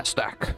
Aztec.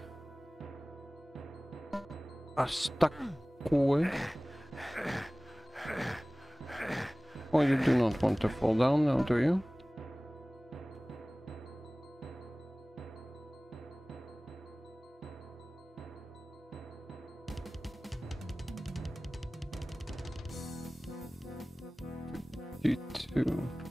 A stack. Oh, you do not want to fall down now, do? You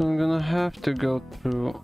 I'm gonna have to go through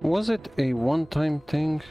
Was it a one-time thing?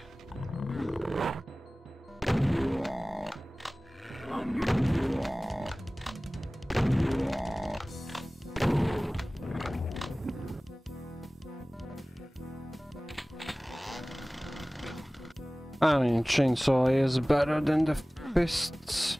I chainsaw is better than the fists.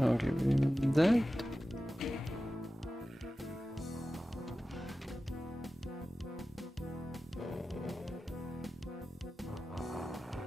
I'll give him that.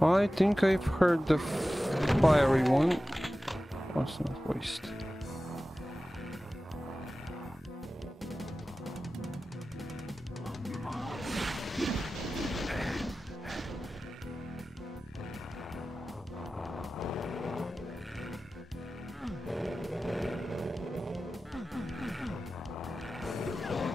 I think I've heard the fiery one. Let's not waste.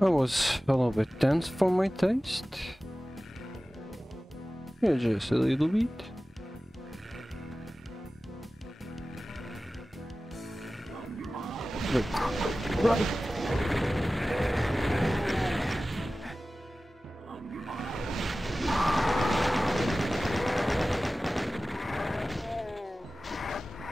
That was a little bit dense for my taste. Yeah, just a little bit.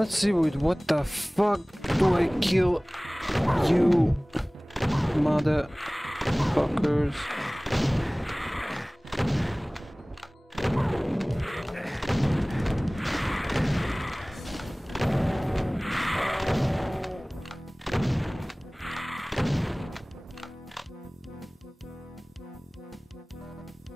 Let's see with what the fuck do I kill you motherfuckers.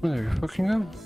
Where are you fucking go?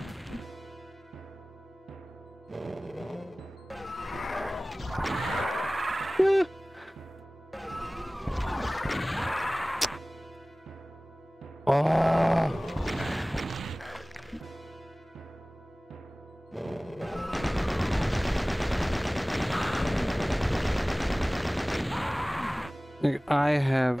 I have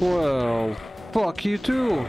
Well, fuck you too.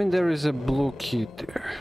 Mean, there is a blue key there.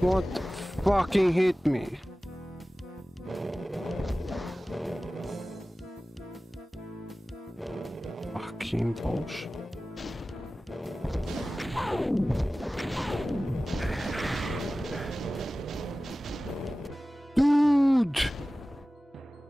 What fucking hit me? Fucking bullshit.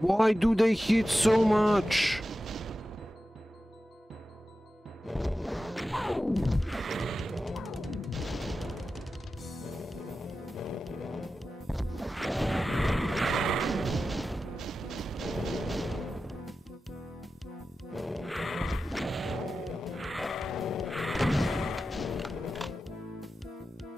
Why do they hit so much?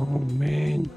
Oh man.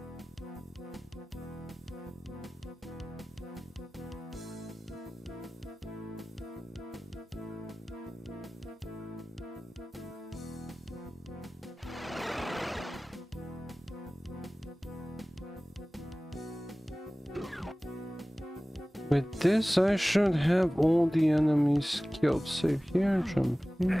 With this, I should have all the enemies killed. Save here, jump here.